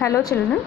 Hello, children.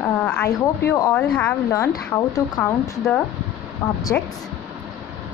Uh, I hope you all have learned how to count the objects.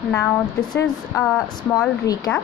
Now, this is a small recap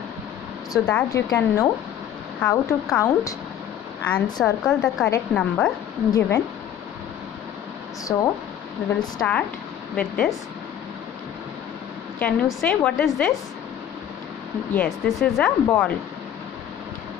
so that you can know how to count and circle the correct number given. So, we will start with this. Can you say what is this? Yes, this is a ball.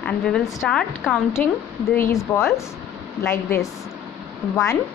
And we will start counting these balls like this. 1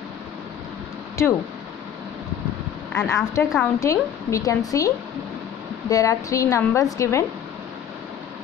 2 and after counting we can see there are three numbers given.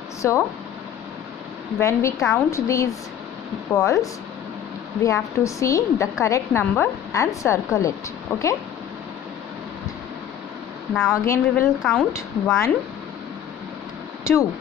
So when we count these balls we have to see the correct number and circle it okay? Now again we will count. 1 2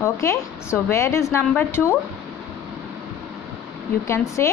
okay? So where is number 2 you can say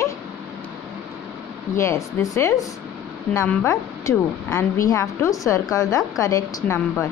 yes this is number 2 and we have to circle the correct number.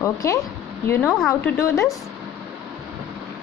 Okay? You know how to do this?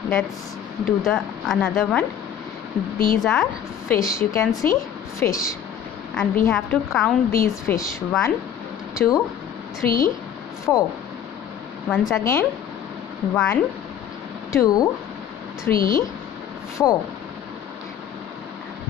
Let's do the another one. These are fish. You can see fish. And we have to count these fish. 1 2 3 4 once again. 1 2 3 4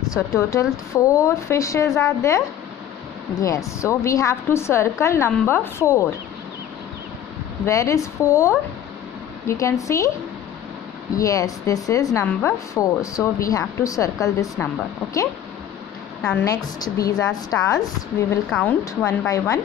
so total four fishes are there. Yes so we have to circle number 4 where is 4 you can see? Yes this is number 4 so we have to circle this number okay? Now next these are stars. We will count one by one.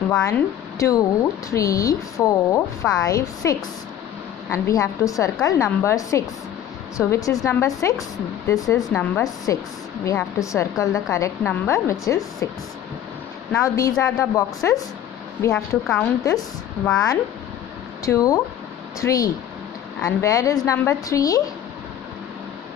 1 2 3 4 5 6 and we have to circle number 6 so which is number 6 this is number 6 we have to circle the correct number which is 6 now these are the boxes. We have to count this. 1 2 3 and where is number 3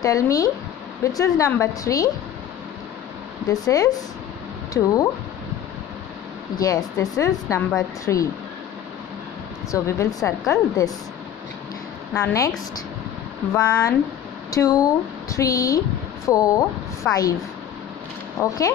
tell me which is number 3 this is 2 yes this is number 3 so we will circle this. Now next 1 2 3 4 5 okay?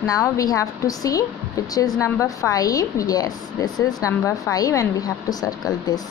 Now we have to see which is number 5 yes this is number 5 and we have to circle this.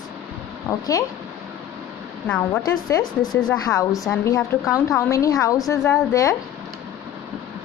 Okay? Now what is this? This is a house and we have to count how many houses are there?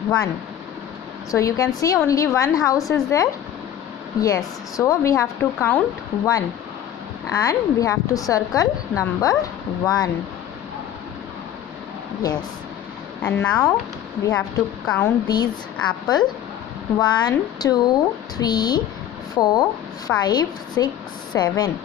One. So you can see only one house is there? Yes. So we have to count one and we have to circle number 1 yes. And now we have to count these apple. 1 2 3 4 5 6 7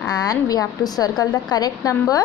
and we have to circle the correct number.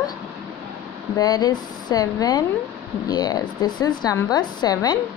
Where is 7 yes this is number 7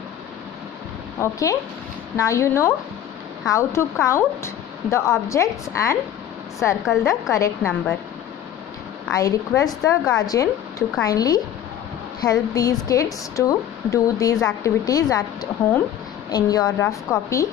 okay. Now you know how to count the objects and circle the correct number. I request the guardian to kindly help these kids to do these activities at home in your rough copy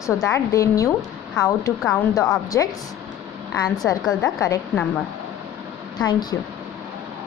so that they knew how to count the objects and circle the correct number. Thank you.